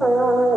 啊